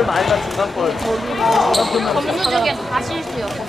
말가 중간볼. 점수 중에서 다 실수였어.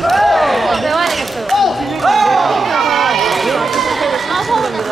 어, 배워야 되겠어요. 아, 서운했어.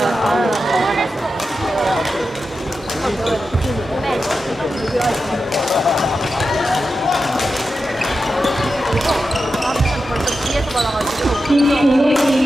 서운했어. 아, 그냥 벌써 뒤에서 받아가지고.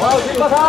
와, 뒷바사!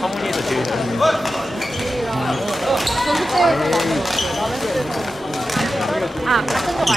사문이에서 제일 잘하는 아.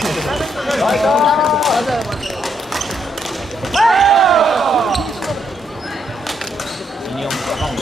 맞아요, 맞아요. 진이 형 가방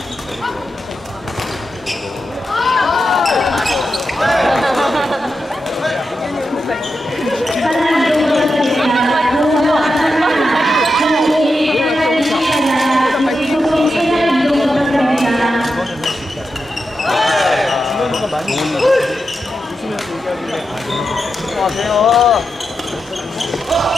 안녕하세요.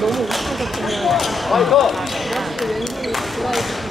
너무 웃겨서. 그왠지 돌아오고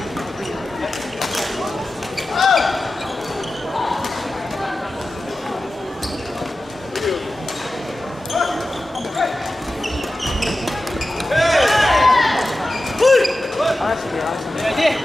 하나씩 해, 하나씩 해.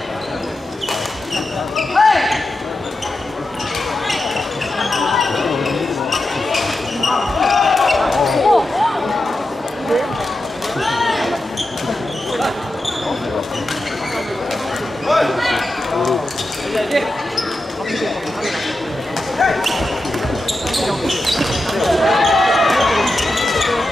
아니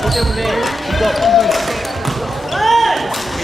그것 때문에 진짜 충분히.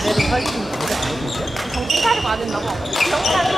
걔네들 사기 좀 거의 안 했는데? 정신 차리고 안 된다고. 정신 차리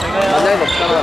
만날 일 없잖아.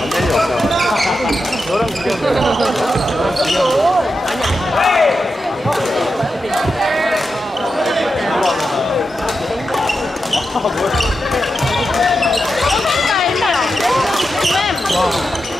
만날 일 없잖아. 많